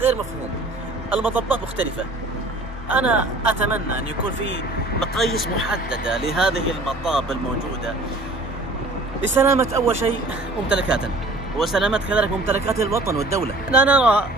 غير مفهوم. المطبات مختلفة. أنا أتمنى أن يكون في مقاييس محددة لهذه المطاب الموجودة. لسلامة أول شيء ممتلكاتنا وسلامة كذلك ممتلكات الوطن والدولة. لا نرى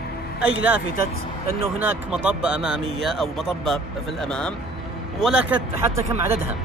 أي لافتة أنه هناك مطبة أمامية أو مطبة في الأمام ولا حتى كم عددها.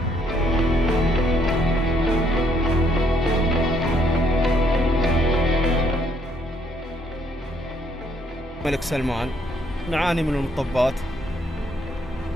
ملك سلمان نعاني من المطبات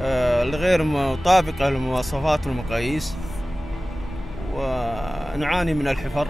آه، الغير مطابقة للمواصفات والمقاييس ونعاني من الحفر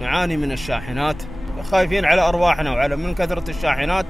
نعاني من الشاحنات خايفين على أرواحنا وعلى من كثرة الشاحنات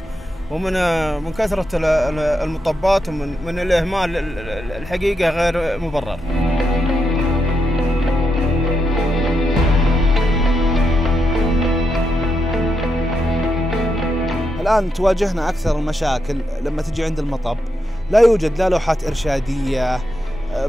ومن من كثرة المطبات ومن من الإهمال الحقيقة غير مبرر. الآن تواجهنا أكثر المشاكل لما تجي عند المطب. لا يوجد لا لوحات إرشادية.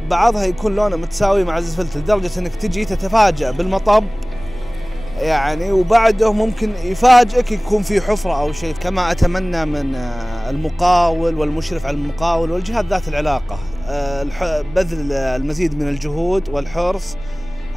بعضها يكون لونه متساوي مع الزفلت لدرجة أنك تجي تتفاجأ بالمطب. يعني وبعده ممكن يفاجئك يكون في حفرة أو شيء. كما أتمنى من المقاول والمشرف على المقاول والجهات ذات العلاقة. بذل المزيد من الجهود والحرص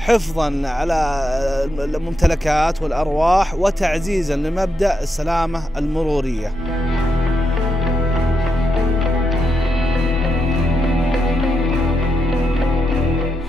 حفظا على الممتلكات والأرواح وتعزيزا لمبدأ السلامة المرورية.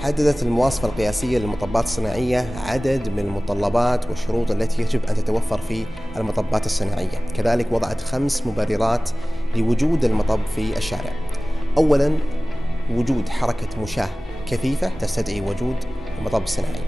حددت المواصفة القياسية للمطبات الصناعية عدد من المتطلبات والشروط التي يجب أن تتوفر في المطبات الصناعية كذلك وضعت خمس مبررات لوجود المطب في الشارع أولا وجود حركة مشاة كثيفة تستدعي وجود المطب الصناعي.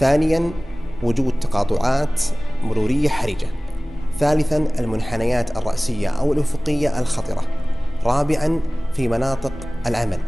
ثانيا وجود تقاطعات مرورية حرجة. ثالثا المنحنيات الرأسية أو الأفقية الخطرة. رابعا في مناطق العمل.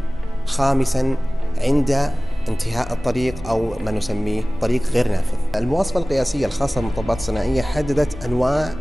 خامسا عند انتهاء الطريق أو ما نسميه طريق غير نافذ. المواصفة القياسية الخاصة بالمطبات الصناعية حددت أنواع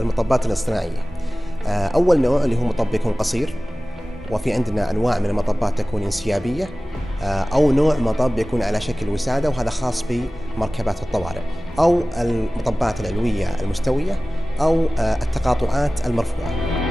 المطبات الاصطناعية. أول نوع اللي هو مطب يكون قصير. وفي عندنا أنواع من المطبات تكون انسيابية أو نوع مطب يكون على شكل وسادة وهذا خاص بمركبات الطوارئ أو المطبات العلوية المستوية أو التقاطعات المرفوعة.